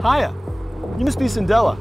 Hiya. You must be Cindella.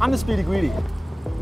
I'm the Speedy Guidi.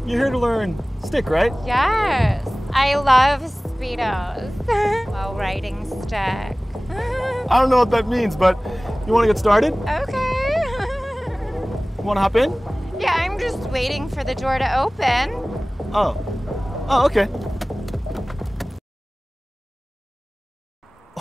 You're here to learn stick, right? Yes, I love speedos while riding stick. I don't know what that means, but you want to get started? Okay. You want to hop in? yeah, I'm just waiting for the door to open. Oh. Oh, okay.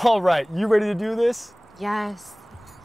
All right, you ready to do this? Yes,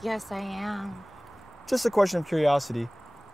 yes, I am. Just a question of curiosity.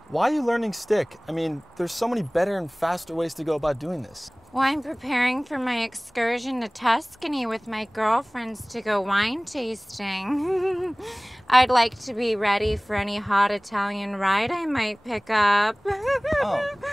Why are you learning stick? I mean, there's so many better and faster ways to go about doing this. Well, I'm preparing for my excursion to Tuscany with my girlfriends to go wine tasting. I'd like to be ready for any hot Italian ride I might pick up. Oh.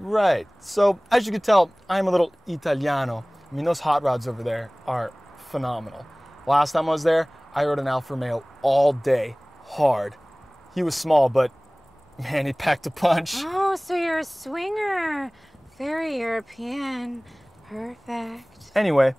Right. So, as you can tell, I'm a little Italiano. I mean, those hot rods over there are phenomenal. Last time I was there, I rode an Alfa Romeo all day, hard. He was small, but man, he packed a punch. Oh, so you're a swinger. Very European. Perfect. Anyway,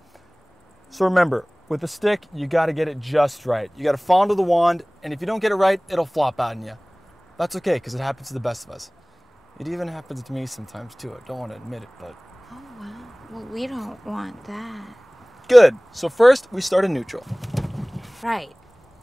so remember, with the stick, you got to get it just right. You got to fondle the wand, and if you don't get it right, it'll flop out on you. That's okay, because it happens to the best of us. It even happens to me sometimes too. I don't want to admit it, but Oh, well. Well, we don't want that. good. So first, we start in neutral. Right.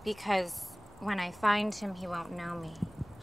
Because when I find him, he won't know me.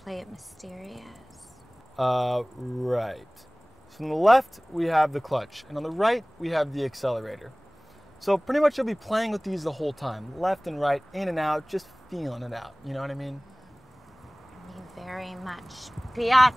Play it mysterious. Uh, right. So on the left, we have the clutch, and on the right, we have the accelerator. So pretty much you'll be playing with these the whole time, left and right, in and out, just feeling it out. You know what I mean? Me very much piace.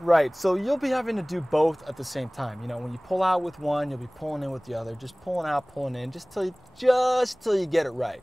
Right. So you'll be having to do both at the same time. You know, when you pull out with one, you'll be pulling in with the other. Just pulling out, pulling in, just till you just till you get it right.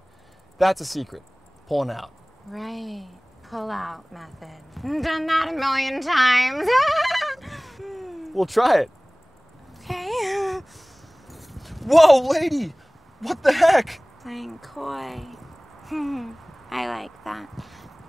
That's a secret. Pulling out. right. Pull out method. Done that a million times. We'll try it. okay. Whoa, lady! What the heck? Playing coy. Hmm. I like that.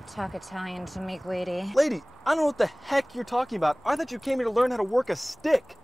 Talk Italian to me, lady. Lady, I don't know what the heck you're talking about. I thought you came here to learn how to work a stick.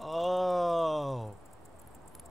Oh.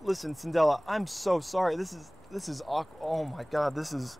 Listen, Cindella, I'm so sorry. This is this is awkward. Oh my god, this is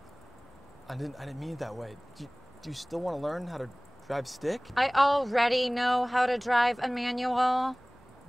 I didn't I didn't mean it that way. Do you, do you still want to learn how to drive stick? I already know how to drive a manual.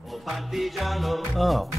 Oh, oh.